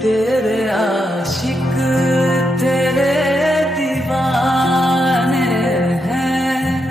तेरे आशिक